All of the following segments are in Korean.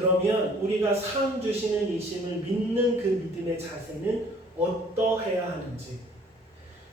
그러면 우리가 상 주시는 이심을 믿는 그 믿음의 자세는 어떠해야 하는지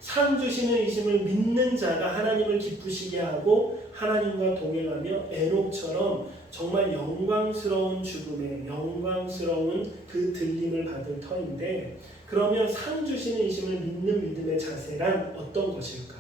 상 주시는 이심을 믿는 자가 하나님을 기쁘시게 하고 하나님과 동행하며 에녹처럼 정말 영광스러운 죽음에 영광스러운 그 들림을 받을 터인데 그러면 상 주시는 이심을 믿는 믿음의 자세란 어떤 것일까?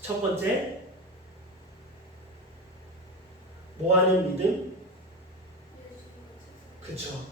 첫 번째 뭐하는 믿음? 그쵸.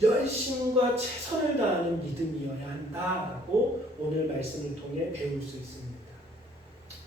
열심과 최선을 다하는 믿음이어야 한다라고 오늘 말씀을 통해 배울 수 있습니다.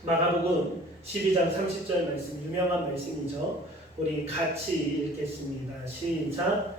마가복음 12장 30절 말씀 유명한 말씀이죠. 우리 같이 읽겠습니다. 시작.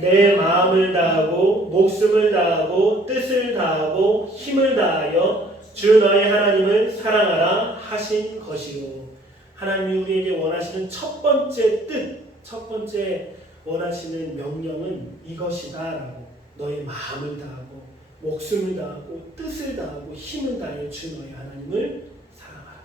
내 마음을 다하고 목숨을 다하고 뜻을 다하고 힘을 다하여 주 너의 하나님을 사랑하라 하신 것이요. 하나님이 우리에게 원하시는 첫 번째 뜻, 첫 번째 원하시는 명령은 이것이다 라고 너의 마음을 다하고 목숨을 다하고 뜻을 다하고 힘을 다해 주 너의 하나님을 사랑하라.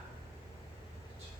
그렇죠?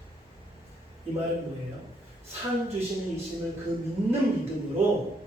이 말은 뭐예요? 상 주시는 이심을 그 믿는 믿음으로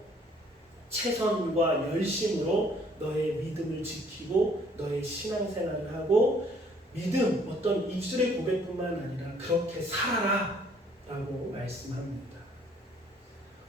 최선과 열심으로 너의 믿음을 지키고 너의 신앙생활을 하고 믿음 어떤 입술의 고백뿐만 아니라 그렇게 살아라 라고 말씀합니다.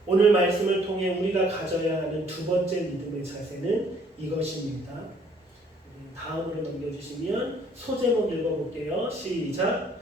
오늘 말씀을 통해 우리가 가져야 하는 두 번째 믿음의 자세는 이것입니다. 다음으로 넘겨주시면 소제목 읽어볼게요. 시작.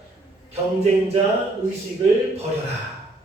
경쟁자 의식을 버려라.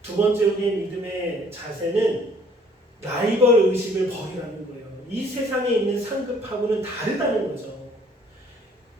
두 번째 우리의 믿음의 자세는 라이벌 의식을 버리라는 거예요. 이 세상에 있는 상급하고는 다르다는 거죠.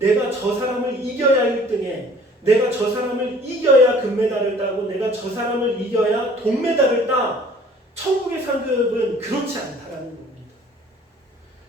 내가 저 사람을 이겨야 1등에 내가 저 사람을 이겨야 금메달을 따고 내가 저 사람을 이겨야 동메달을 따. 천국의 상급은 그렇지 않다라는 겁니다.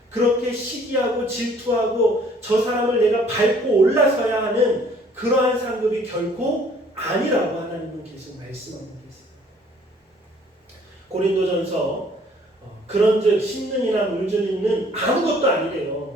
그렇게 시기하고 질투하고 저 사람을 내가 밟고 올라서야 하는 그러한 상급이 결코 아니라고 하나님은 계속 말씀하고 계세요. 고린도전서 어, 그런즉 심는 이나 물 주는 이는 아무것도 아니래요.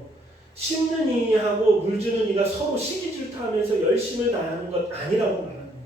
심는 이하고 물 주는 이가 서로 시기 질투하면서 열심을 다하는 것 아니라고 말합니다.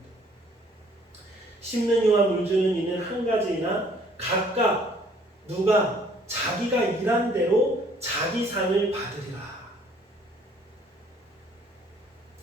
심는 이와 물 주는 이는 한 가지나 각각 누가 자기가 일한 대로 자기 상을 받으리라.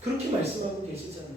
그렇게 말씀하고 계시잖아요.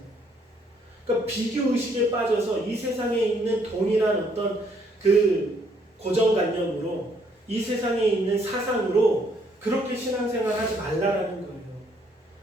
그러니까 비교 의식에 빠져서 이 세상에 있는 동일한 어떤 그 고정관념으로 이 세상에 있는 사상으로 그렇게 신앙생활 하지 말라라는 거예요.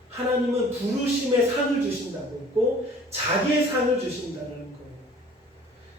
하나님은 부르심의 상을 주신다고 했고 자기의 상을 주신다는 거예요.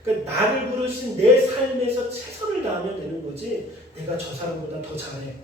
그러니까 나를 부르신 내 삶에서 최선을 다하면 되는 거지 내가 저 사람보다 더 잘해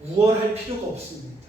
우월할 필요가 없습니다.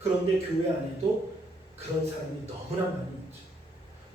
그런데 교회 안에도 그런 사람이 너무나 많이 있죠.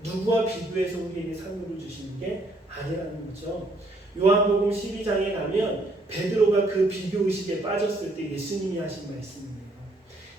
누구와 비교해서 우리에게 상급을 주시는 게 아니라는 거죠. 요한복음 12장에 가면 베드로가 그 비교 의식에 빠졌을 때 예수님이 하신 말씀이에요.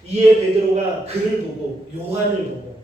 이에 베드로가 그를 보고 요한을 보고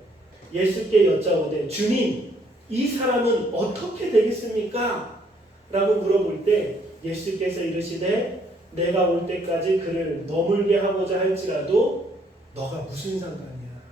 예수께 여짜오되 주님 이 사람은 어떻게 되겠습니까? 라고 물어볼 때 예수께서 이르시되 내가 올 때까지 그를 머물게 하고자 할지라도 너가 무슨 상관이야?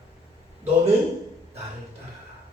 너는 나를 따라라.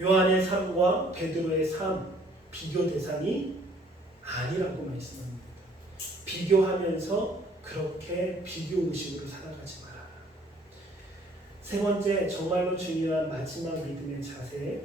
요한의 삶과 베드로의 삶 비교 대상이 아니라고 말씀합니다. 비교하면서 그렇게 비교 의식으로 살아가지 마라. 세 번째 정말로 중요한 마지막 믿음의 자세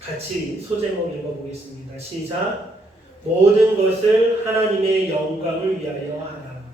같이 소제목 읽어보겠습니다. 시작. 모든 것을 하나님의 영광을 위하여 하라.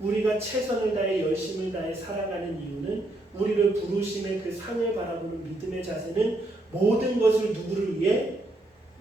우리가 최선을 다해 열심을 다해 살아가는 이유는 우리를 부르심의 그 상을 바라보는 믿음의 자세는 모든 것을 누구를 위해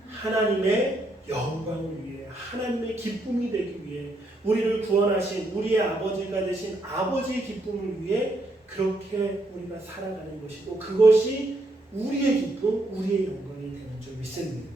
하나님의 영광을 위해 하나님의 기쁨이 되기 위해 우리를 구원하신 우리의 아버지가 되신 아버지의 기쁨을 위해 그렇게 우리가 살아가는 것이고 그것이 우리의 기쁨, 우리의 영광이 되는 줄 믿습니다.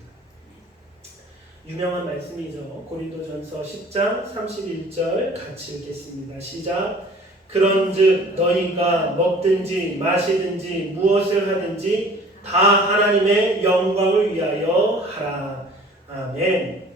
유명한 말씀이죠. 고린도전서 10장 31절 같이 읽겠습니다. 시작. 그런즉 너희가 먹든지 마시든지 무엇을 하든지 다 하나님의 영광을 위하여 하라. 아멘.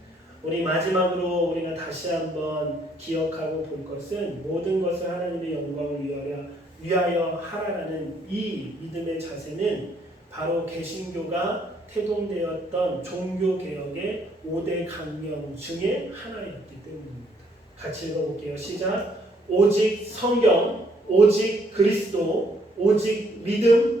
우리 마지막으로 우리가 다시 한번 기억하고 볼 것은 모든 것을 하나님의 영광을 위하여 위하여 하라라는 이 믿음의 자세는 바로 개신교가 태동되었던 종교 개혁의 5대 강령 중에 하나였기 때문입니다. 같이 읽어볼게요. 시작. 오직 성경, 오직 그리스도, 오직 믿음,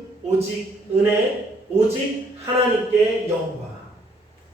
오직 은혜, 오직 하나님께 영광.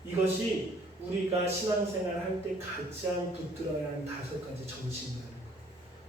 이것이 우리가 신앙생활 할 때 가장 붙들어야 하는 다섯 가지 정신이라는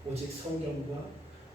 거. 오직 성경과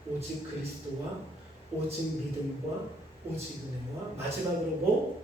오직 그리스도와 오직 믿음과 오직 은혜와 마지막으로 뭐?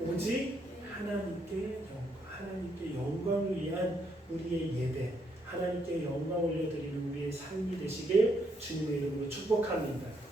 오직 하나님께 영광, 하나님께 영광을 위한 우리의 예배, 하나님께 영광 올려드리는 우리의 삶이 되시길 주님의 이름으로 축복합니다.